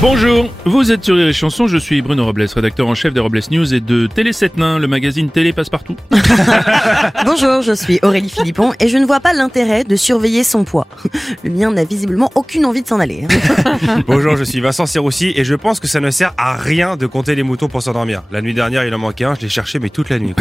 Bonjour, vous êtes sur Rire et Chanson, je suis Bruno Robles, rédacteur en chef des Robles News et de Télé 7 Nains, le magazine Télé Passe-Partout. Bonjour, je suis Aurélie Philippon et je ne vois pas l'intérêt de surveiller son poids. Le mien n'a visiblement aucune envie de s'en aller. Bonjour, je suis Vincent Serroussi et je pense que ça ne sert à rien de compter les moutons pour s'endormir. La nuit dernière, il en manquait un, je l'ai cherché mais toute la nuit.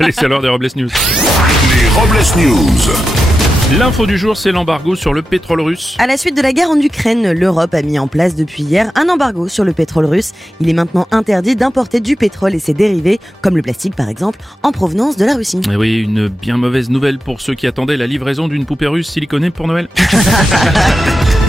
Allez, c'est l'heure des Robles News. Les Robles News. L'info du jour, c'est l'embargo sur le pétrole russe. À la suite de la guerre en Ukraine, l'Europe a mis en place depuis hier un embargo sur le pétrole russe. Il est maintenant interdit d'importer du pétrole et ses dérivés, comme le plastique par exemple, en provenance de la Russie. Et oui, une bien mauvaise nouvelle pour ceux qui attendaient la livraison d'une poupée russe siliconée pour Noël.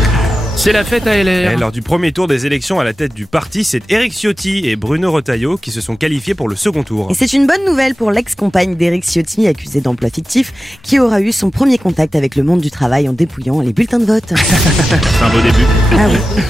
c'est la fête à Et LR. lors du premier tour des élections à la tête du parti, c'est Eric Ciotti et Bruno Retailleau qui se sont qualifiés pour le second tour. Et c'est une bonne nouvelle pour l'ex-compagne d'Éric Ciotti, accusée d'emploi fictif, qui aura eu son premier contact avec le monde du travail en dépouillant les bulletins de vote. C'est un beau début. Ah oui.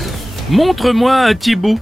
Montre-moi un Thibaut.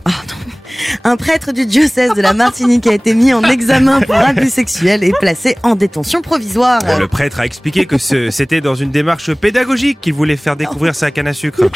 Un prêtre du diocèse de la Martinique a été mis en examen pour abus sexuels et placé en détention provisoire. Le prêtre a expliqué que ce- c'était dans une démarche pédagogique qu'il voulait faire découvrir sa canne à sucre.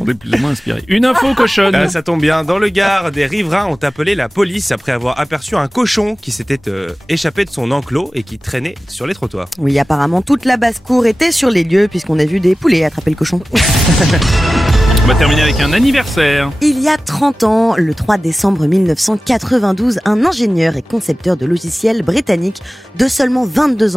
On est plus ou moins inspiré. Une info cochonne. Ah, ça tombe bien, dans le Gard, des riverains ont appelé la police après avoir aperçu un cochon qui s'était euh, échappé de son enclos et qui traînait sur les trottoirs. Oui, apparemment, toute la basse-cour était sur les lieux puisqu'on a vu des poulets attraper le cochon. On va terminer avec un anniversaire. Il y a 30 ans, le 3 décembre 1992, un ingénieur et concepteur de logiciels britannique de seulement 22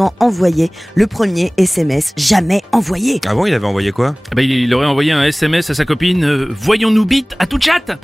ans envoyait le premier SMS jamais envoyé. Ah bon, il avait envoyé quoi? Ah bah, il, aurait envoyé un SMS à sa copine euh, Voyons-nous bite à tout chat?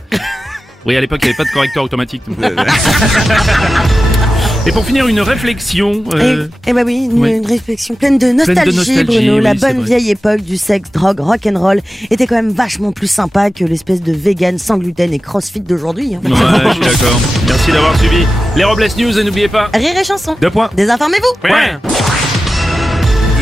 Oui, à l'époque, il n'y avait pas de correcteur automatique. Et pour finir, une réflexion. euh, Et, et bah oui, une, oui. une réflexion pleine de nostalgie, de nostalgie, Bruno. oui, la bonne vieille époque du sexe, drogue, rock'n'roll était quand même vachement plus sympa que l'espèce de vegan sans gluten et crossfit d'aujourd'hui. hein. Ouais, je suis d'accord. Merci d'avoir suivi les Robles News et n'oubliez pas. Rire et chanson. Deux points. Désinformez-vous. Ouais.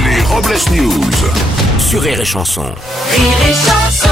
Les Robles News. Sur Rire et Chanson. Rire et chanson